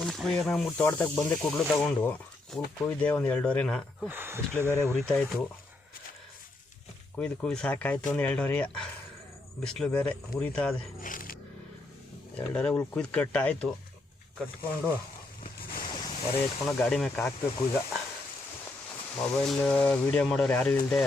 ಹುಲ್ ಕುಯ್ಯ ನಮ್ಮ ತೋಟದಾಗ ಬಂದೆ, ಕುಡ್ಲು ತಗೊಂಡು. ಹುಲ್ ಕುಯ್ದೆ ಒಂದು ಎರಡೂವರೆನ. ಬಿಸಿಲು ಬೇರೆ ಉರಿತಾಯಿತ್ತು ಕುಯ್ದು ಕುಯ್ದು ಸಾಕಾಯಿತು ಒಂದು ಎರಡೂವರೆಯ ಬಿಸಿಲು ಬೇರೆ ಉರಿತಾ ಇದೆ. ಎರಡೂವರೆ ಹುಲ್ ಕುಯ್ದು ಕಟ್ಟಾಯಿತು. ಕಟ್ಕೊಂಡು ಹೊರ ಎತ್ಕೊಂಡು ಗಾಡಿ ಮೇಲೆ ಹಾಕ್ಬೇಕು ಈಗ. ಮೊಬೈಲ್, ವೀಡಿಯೋ ಮಾಡೋರು ಯಾರು ಇಲ್ಲದೆ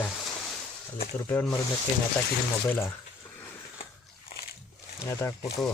ಅಲ್ಲಿ ಹತ್ತು ರೂಪಾಯಿ ಒಂದು ಮರದಕ್ಕೆ ನೇತಾಕಿದ್ದೀನಿ ಮೊಬೈಲ. ನೇತಾಕ್ಬಿಟ್ಟು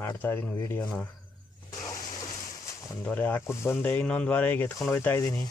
ಮಾಡ್ತಾಯಿದ್ದೀನಿ ವೀಡಿಯೋನ. ಒಂದು ವಾರ ಹಾಕ್ಬಿಟ್ಟು ಬಂದೆ, ಇನ್ನೊಂದು ವಾರ ಈಗ ಎತ್ಕೊಂಡು ಹೋಗ್ತಾ ಇದ್ದೀನಿ.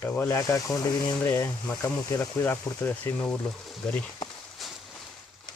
ಟವಲ್ ಯಾಕೆ ಹಾಕ್ಕೊಂಡಿದ್ದೀನಿ ಅಂದರೆ ಮಕ್ಕ ಮುಖ ಎಲ್ಲ ಕುಯ್ದು ಹಾಕ್ಬಿಡ್ತದೆ ಸೀಮೆ ಊರ್ಲು ಗರಿ.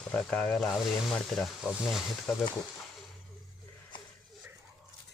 ಬರೋಕ್ಕಾಗಲ್ಲ, ಆದರೆ ಏನು ಮಾಡ್ತೀರಾ? ಒಬ್ಬನೇ ಎತ್ಕೋಬೇಕು.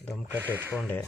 ದಮ್ ಕಟ್ಟು ಎತ್ಕೊಂಡೆ.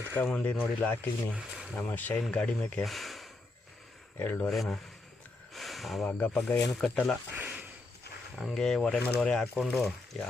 ಎತ್ಕೊಂಬಂದು ನೋಡಿ ಇಲ್ಲಿ ಹಾಕಿದ್ದೀನಿ ನಮ್ಮ ಶೈನ್ ಗಾಡಿ ಮೇಕೆ. ಎರಡೂವರೆನ? ನಾವು ಹಗ್ಗ ಪಗ್ಗ ಏನೂ ಕಟ್ಟಲ್ಲ. ಹಂಗೆ ಒರೆ ಮೇಲೆ ಒರೆ ಹಾಕ್ಕೊಂಡು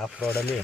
ಆಫ್ ರೋಡಲ್ಲಿ